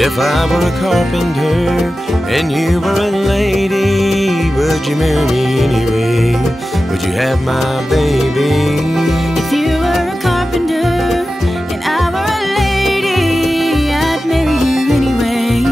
If I were a carpenter and you were a lady, would you marry me anyway? Would you have my baby? If you were a carpenter and I were a lady, I'd marry you anyway.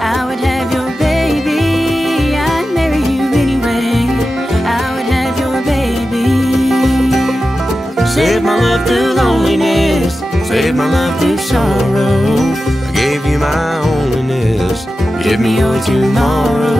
I would have your baby. I'd marry you anyway. I would have your baby. Save my love through loneliness, save my love through sorrow. Give me your tomorrow.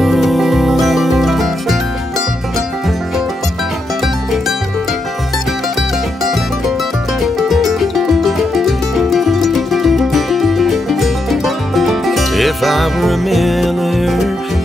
If I were a miller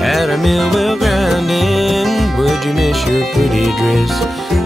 at a mill wheel grinding, would you miss your pretty dress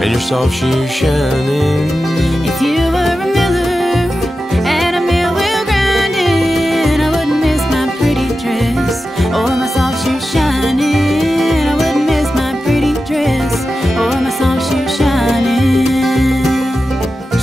and your soft shoes shining?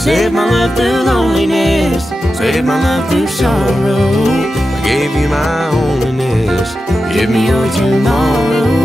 Save my love through loneliness, save my love through sorrow. I gave you my onlyness, give me your tomorrow.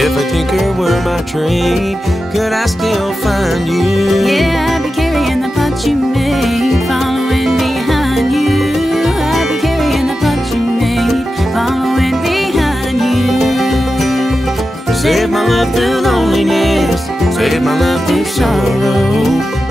If a tinker were my trade, could I still find you? Love through loneliness, save my love through sorrow.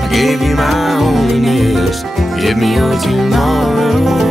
I gave you my onlyness, give me your tomorrow.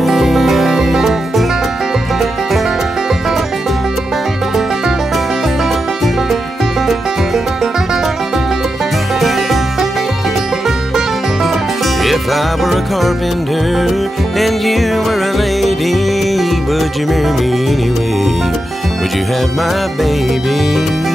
If I were a carpenter and you were a lady, would you marry me anyway? Would you have my baby?